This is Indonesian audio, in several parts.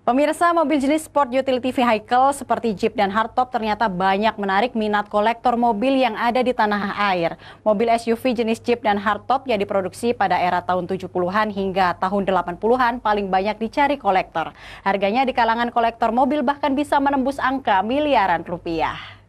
Pemirsa mobil jenis sport utility vehicle seperti Jeep dan hardtop ternyata banyak menarik minat kolektor mobil yang ada di tanah air. Mobil SUV jenis Jeep dan hardtop yang diproduksi pada era tahun 70-an hingga tahun 80-an paling banyak dicari kolektor. Harganya di kalangan kolektor mobil bahkan bisa menembus angka miliaran rupiah.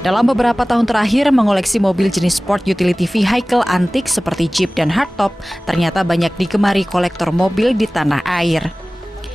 Dalam beberapa tahun terakhir, mengoleksi mobil jenis sport utility vehicle antik seperti Jeep dan hardtop ternyata banyak digemari kolektor mobil di tanah air.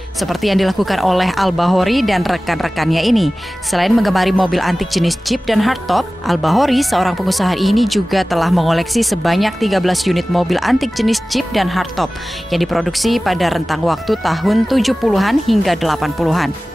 Seperti yang dilakukan oleh Al Bahori dan rekan-rekannya ini. Selain menggemari mobil antik jenis Jeep dan hardtop, Al Bahori, seorang pengusaha ini juga telah mengoleksi sebanyak 13 unit mobil antik jenis Jeep dan hardtop yang diproduksi pada rentang waktu tahun 70-an hingga 80-an.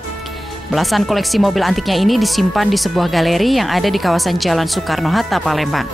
Belasan koleksi mobil antiknya ini disimpan di sebuah galeri yang ada di kawasan Jalan Soekarno-Hatta, Palembang.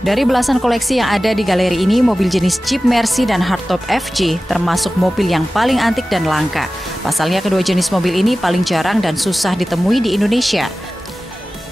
Dari belasan koleksi yang ada di galeri ini, mobil jenis Jeep Mercy dan Hardtop FJ termasuk mobil yang paling antik dan langka. Pasalnya kedua jenis mobil ini paling jarang dan susah ditemui di Indonesia.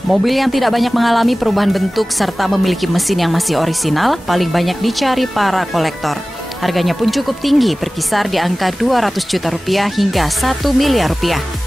Mobil yang tidak banyak mengalami perubahan bentuk serta memiliki mesin yang masih orisinal paling banyak dicari para kolektor. Harganya pun cukup tinggi, berkisar di angka 200 juta rupiah hingga 1 miliar rupiah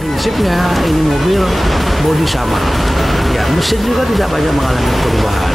prinsipnya ini mobil bodi sama. Ya, mesin juga tidak banyak mengalami perubahan.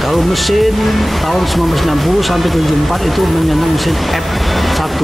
Kalau mesin tahun 1960 sampai 74 itu menyenang mesin F1.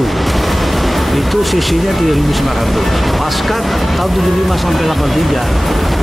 Itu sisinya 3900. Pasca tahun 75 sampai 83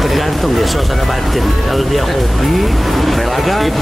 tergantung ya suasana batin. Kalau dia hobi, relatif.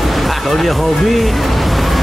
Kalau dia hobi,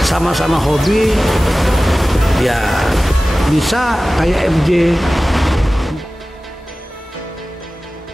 sama-sama hobi, ya bisa kayak MJ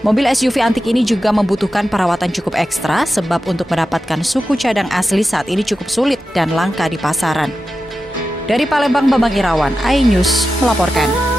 Mobil SUV antik ini juga membutuhkan perawatan cukup ekstra sebab untuk mendapatkan suku cadang asli saat ini cukup sulit dan langka di pasaran. Dari Palembang, Bambang Irawan, iNews melaporkan.